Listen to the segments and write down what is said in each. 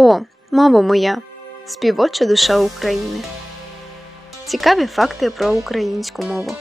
О, мова моя, співоча душа України. Цікаві факти про українську мову.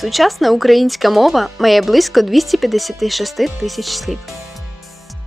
Сучасна українська мова має близько 256 тисяч слів.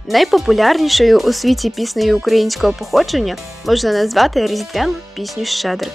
Найпопулярнішою у світі піснею українського походження можна назвати різдвяну пісню Щедрик.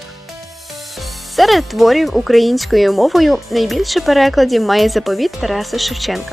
Серед творів українською мовою найбільше перекладів має заповіт Тараса Шевченка.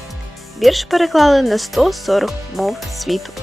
Вірш переклали на 140 мов світу.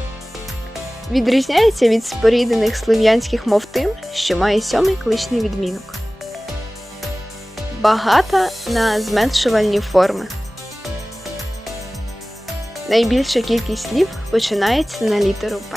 Відрізняється від споріднених слов'янських мов тим, що має сьомий кличний відмінок. Багата на зменшувальні форми. Найбільша кількість слів починається на літеру П.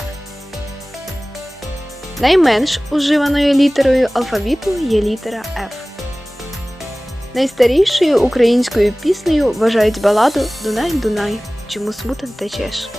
Найменш уживаною літерою алфавіту є літера Ф. Найстарішою українською піснею вважають баладу Дунай Дунай, чому смутен течеш.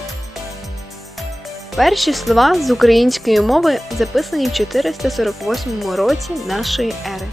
Перші слова з української мови записані в 448 році нашої ери.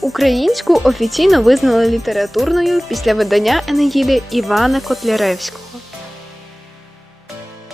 Українську офіційно визнали літературною після видання Енеїди Івана Котляревського.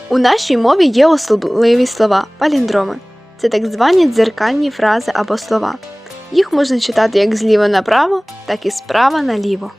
У нашій мові є особливі слова паліндроми. Це так звані дзеркальні фрази або слова. Їх можна читати як зліва направо, так і справа наліво.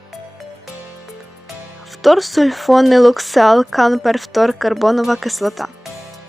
Фторсульфонилоксал канперфтор карбонова кислота.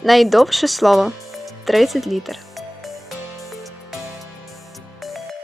Найдовше слово 30 літер.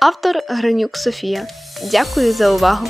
Автор Гринюк Софія. Дякую за увагу.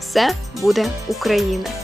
Все буде Україна!